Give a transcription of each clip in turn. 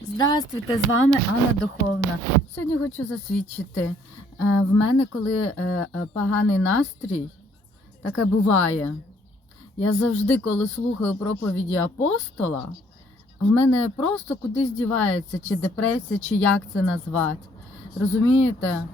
Здравствуйте, з вами Анна Духовна. Сьогодні хочу засвідчити. е, В мене, коли е, е, поганий настрій, таке буває. Я завжди, коли слухаю проповіді апостола, в мене просто кудись дівається, чи депресія, чи як це назвати. Розумієте?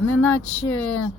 Неначе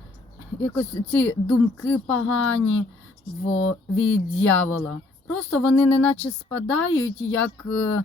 якось ці думки погані від дьявола. Просто вони неначе спадають, як. е,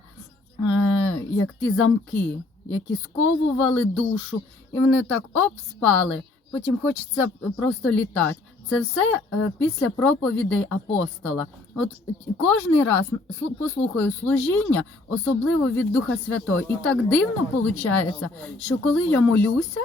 е, як ті замки, які сковували душу, і вони так оп, спали. Потім хочеться просто літати. Це все е, після проповідей апостола. От кожний раз послухаю служіння, особливо від Духа Святого. І так дивно виходить, що коли я молюся,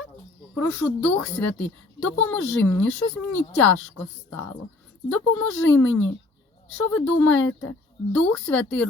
прошу Дух Святий, допоможи мені, щось мені тяжко стало. Допоможи мені. Що ви думаєте? Дух Святий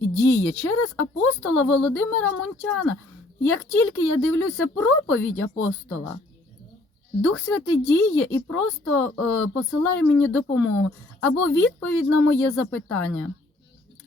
діє через апостола Володимира Монтяна. Як тільки я дивлюся проповідь апостола, Дух Святий діє і просто е, посилає мені допомогу або відповідь на моє запитання,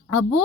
або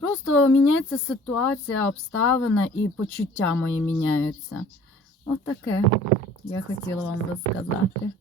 просто міняється ситуація, обставина і почуття мої міняються. От я хотіла вам розказати.